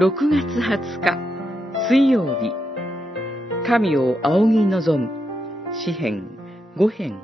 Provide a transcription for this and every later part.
6月20日水曜日神を仰ぎ望む詩編5編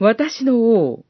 私の王、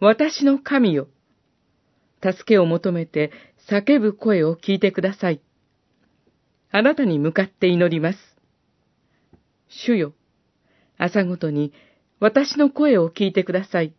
私の神よ、助けを求めて叫ぶ声を聞いてください。あなたに向かって祈ります。主よ、朝ごとに私の声を聞いてください。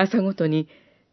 朝ごとに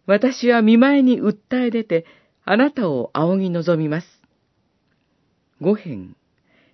私は見舞いに訴え出てあなたを仰ぎ望みます。五編、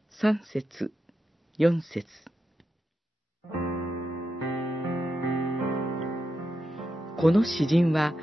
三節、四節。この詩人は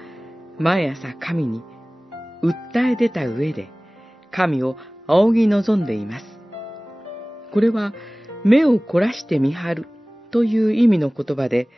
毎朝神に訴え出た上で神を仰ぎ望んでいます。これは目を凝らして見張るという意味の言葉で、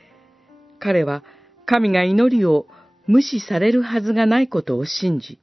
彼は神が祈りを無視されるはずがないことを信じ、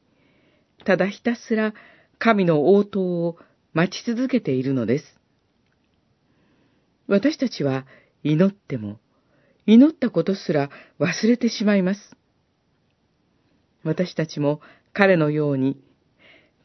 ただひたすら神の応答を待ち続けているのです。私たちは祈っても、祈ったことすら忘れてしまいます。私たちも彼のように、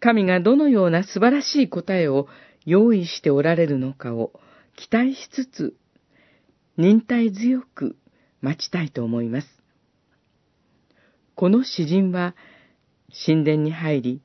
神がどのような素晴らしい答えを用意しておられるのかを期待しつつ、忍耐強く待ちたいと思います。この詩人は神殿に入り、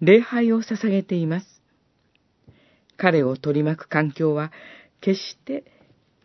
礼拝を捧げています。彼を取り巻く環境は決して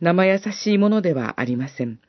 生優しいものではありません。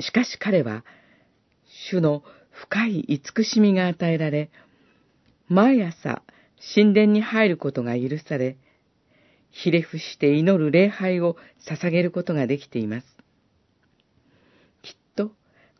しかし彼は、主の深い慈しみが与えられ、毎朝神殿に入ることが許され、ひれ伏して祈る礼拝を捧げることができています。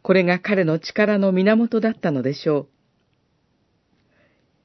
これが彼の力の源だったのでしょ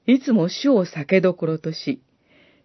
う。いつも主を酒どころとし、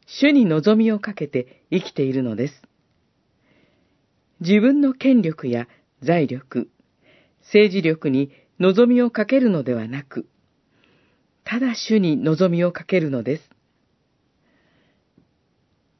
主に望みをかけて生きているのです。自分の権力や財力、政治力に望みをかけるのではなく、ただ主に望みをかけるのです。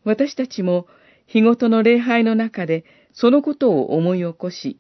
私たちも日ごとの礼拝の中でそのことを思い起こし、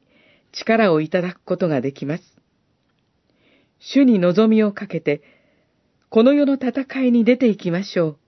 力をいただくことができます。主に望みをかけて、この世の戦いに出ていきましょう。